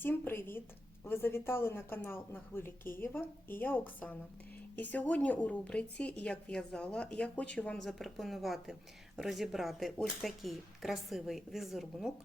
Всім привіт! Ви завітали на канал на хвилі Києва і я Оксана. І сьогодні у рубриці Як в'язала я хочу вам запропонувати розібрати ось такий красивий візерунок.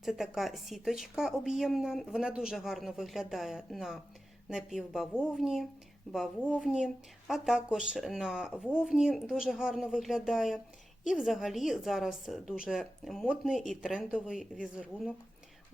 Це така сіточка об'ємна, вона дуже гарно виглядає на напівбавовні, бавовні, а також на вовні дуже гарно виглядає. І взагалі зараз дуже модний і трендовий візерунок.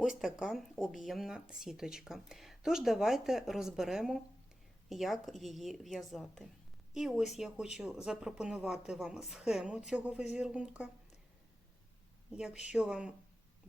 Ось така об'ємна сіточка. Тож давайте розберемо, як її в'язати. І ось я хочу запропонувати вам схему цього візерунка. Якщо вам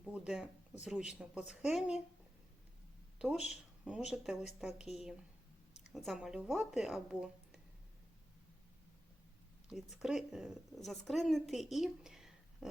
буде зручно по схемі, тож можете ось так її замалювати або відскри... заскринити і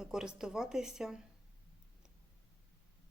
користуватися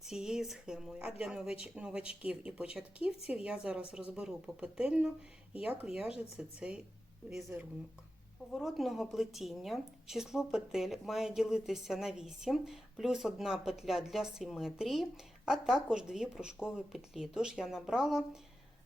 цією схемою. А для новач... новачків і початківців я зараз розберу попетельно, як в'яжеться цей візерунок. Поворотного плетіння число петель має ділитися на 8, плюс одна петля для симетрії, а також дві пружкові петлі. Тож я набрала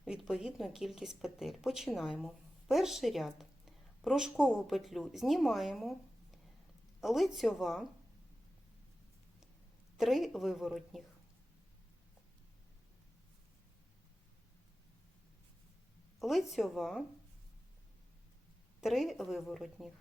відповідну кількість петель. Починаємо. Перший ряд. Пружкову петлю знімаємо, лицьова, 3 виворотніх. Лицьова, 3 виворотніх.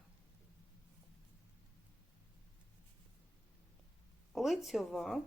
Лицьова,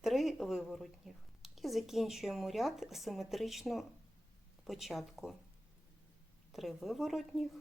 3 виворотніх. І закінчуємо ряд симетрично початку. 3 виворотніх,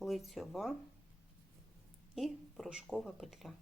лицьова і пружкова петля.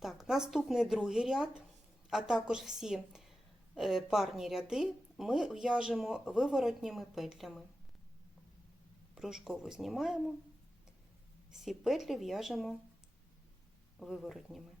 Так, наступний другий ряд, а також всі парні ряди ми в'яжемо виворотніми петлями. Пружкову знімаємо, всі петлі в'яжемо виворотніми.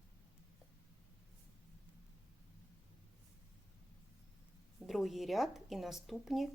Другий ряд і наступні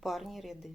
парні ряди.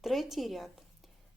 Третій ряд.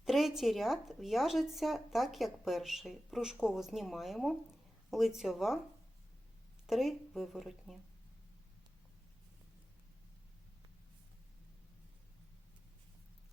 Третій ряд в'яжеться так, як перший. Пружкову знімаємо, лицьова, 3 виворотні.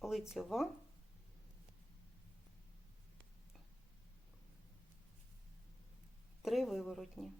Лицьова, три виворотні.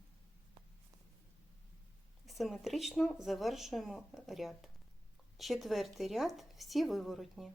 Симетрично завершуємо ряд. Четвертий ряд всі виворотні.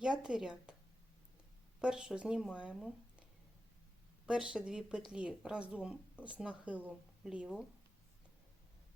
П'ятий ряд. Першу знімаємо. Перші дві петлі разом з нахилом вліво,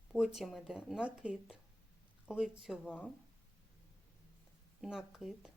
потім йде накид, лицьова, накид.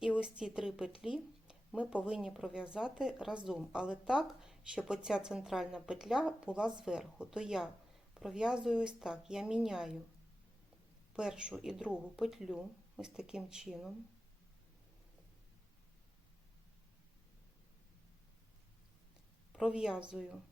І ось ці три петлі ми повинні пров'язати разом, але так, щоб оця центральна петля була зверху. То я пров'язую ось так, я міняю першу і другу петлю ось таким чином. Пров'язую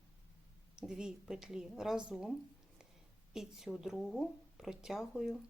дві петлі разом і цю другу протягую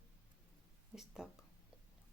ось так.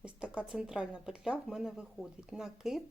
Ось така центральна петля в мене виходить. Накид,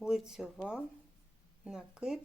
лицьова, накид.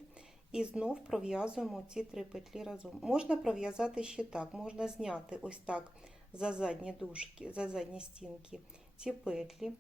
І знов пров'язуємо ці три петлі разом. Можна пров'язати ще так, можна зняти ось так за задні дужки, за задні стінки ці петлі.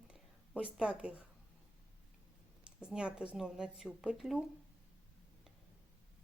Ось так їх зняти знов на цю петлю.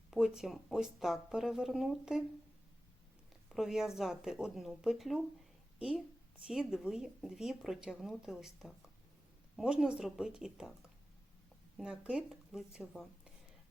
Потім ось так перевернути, пров'язати одну петлю і ці дві, дві протягнути ось так. Можна зробити і так. Накид лицьова.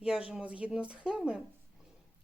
В'яжемо згідно схеми,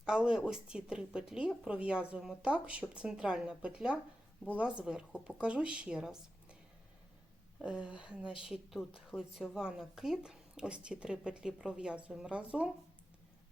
але ось ці три петлі пров'язуємо так, щоб центральна петля була зверху. Покажу ще раз. Е, значить, Тут лицьова накид, ось ці три петлі пров'язуємо разом.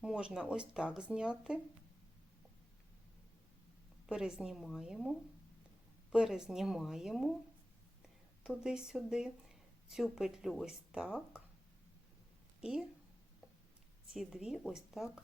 Можна ось так зняти, перезнімаємо, перезнімаємо туди-сюди, цю петлю ось так, і ці дві ось так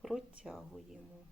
протягуємо.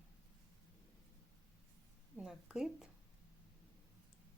Накид,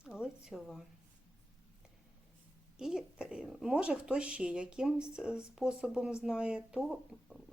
лицьова. І е, може хто ще якимсь способом знає, то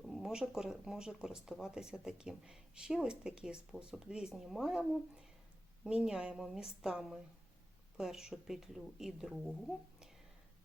може, може користуватися таким. Ще ось такий спосіб. Дві знімаємо, міняємо містами першу петлю і другу,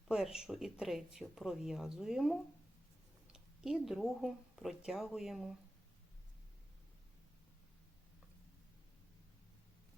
першу і третю пров'язуємо, і другу протягуємо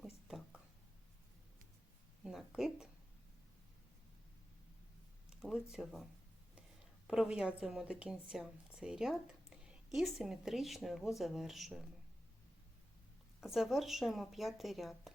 ось так. Накид, лицьова. Пров'язуємо до кінця цей ряд і симетрично його завершуємо. Завершуємо п'ятий ряд.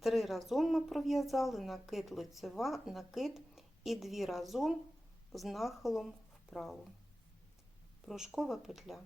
Три разом ми пров'язали накид лицьова, накид і дві разом з нахилом вправо. Пружкова петля.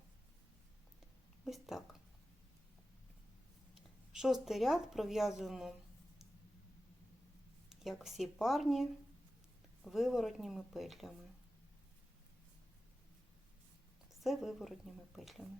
Ось так. Шостий ряд пров'язуємо, як всі парні, виворотніми петлями. Все виворотніми петлями.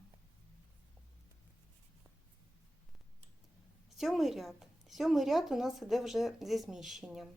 Сьомий ряд. Сьомий ряд у нас іде вже зі зміщенням.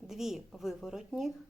Дві виворотніх,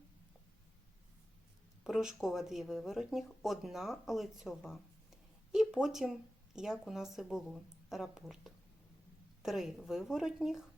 пружкова дві виворотніх, одна лицьова. І потім, як у нас і було, рапорт. Три виворотніх,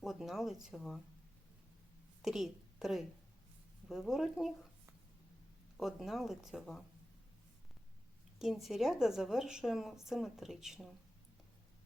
одна лицьова. Три, три виворотніх, одна лицьова. Кінці ряду завершуємо симетрично.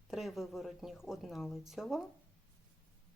Три виворотніх, одна лицьова,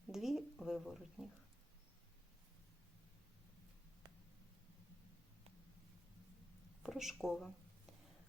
дві виворотніх. Пружкова.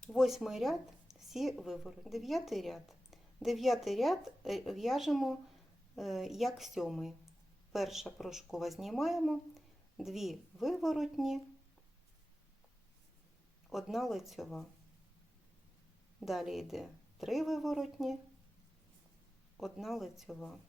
Восьмий ряд всі виворотні. Дев'ятий ряд. Дев'ятий ряд е, в'яжемо е, як сьомий. Перша пружкова знімаємо, дві виворотні, одна лицьова. Далі йде три виворотні, одна лицьова.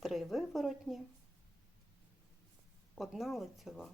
Три виворотні, одна лицьова.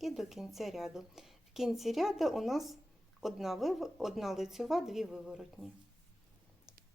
І до кінця ряду. В кінці ряду у нас одна, вив... одна лицьова, дві виворотні,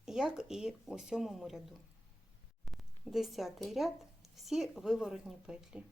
як і у сьомому ряду. Десятий ряд всі виворотні петлі.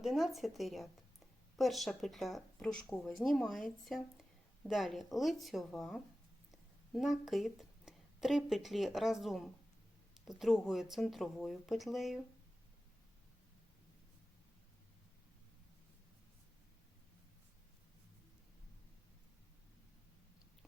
Одинадцятий ряд. Перша петля пружкова знімається, далі лицьова, накид, три петлі разом з другою центровою петлею.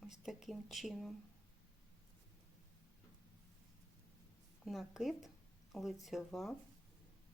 Ось таким чином. Накид, лицьова,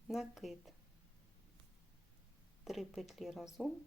накид. Три петлі разом.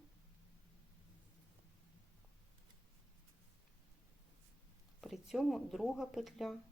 При цьому друга петля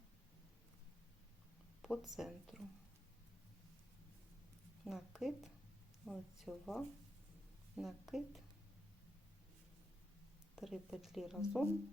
по центру. Накид, лицьова, накид, три петлі разом.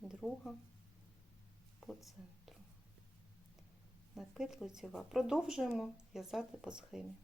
Друга по центру. Накид лицьова. Продовжуємо в'язати по схемі.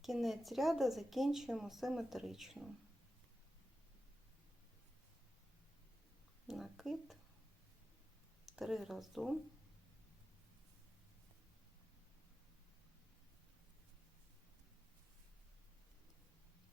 Кінець ряду закінчуємо симетрично. Накид, три разом.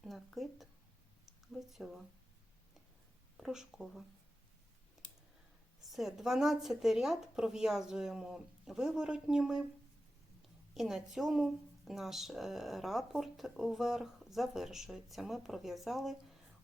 Накид, лицьова, пружкова. Все, 12 ряд пров'язуємо виворотніми, і на цьому наш е, рапорт уверх завершується. Ми пров'язали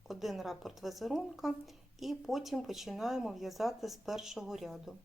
один рапорт візерунка і потім починаємо в'язати з першого ряду.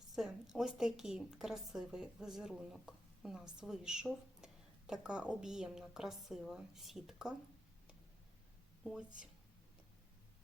Все, ось такий красивий візерунок у нас вийшов. Така об'ємна, красива сітка. Ось.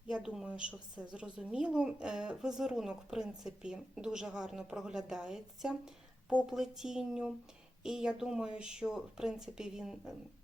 Я думаю, що все зрозуміло. Е, Візерунок, в принципі, дуже гарно проглядається по плетінню. І я думаю, що в принципі він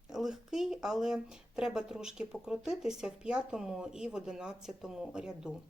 легкий, але треба трошки покрутитися в п'ятому і в одинадцятому ряду.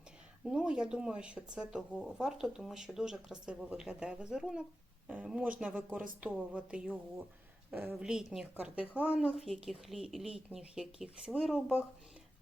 Ну, я думаю, що це того варто, тому що дуже красиво виглядає візерунок. Е, Можна використовувати його е, в літніх кардиганах, в яких літніх якихось виробах,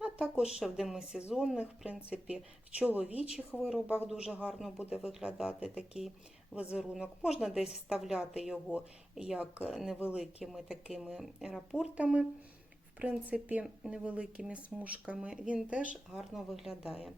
а також ще в демисезонних, в принципі, в чоловічих виробах дуже гарно буде виглядати такий візерунок. Можна десь вставляти його як невеликими такими рапортами, в принципі, невеликими смужками. Він теж гарно виглядає.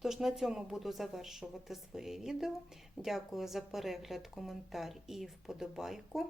Тож на цьому буду завершувати своє відео. Дякую за перегляд, коментар і вподобайку.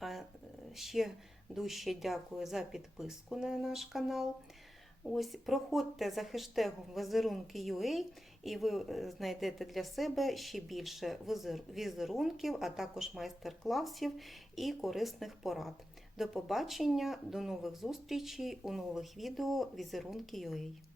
А е, ще дужче дякую за підписку на наш канал. Ось проходьте за хештегом візерунки.ua і ви е, знайдете для себе ще більше візерунків, а також майстер-класів і корисних порад. До побачення, до нових зустрічей у нових відео Візерунки.ua.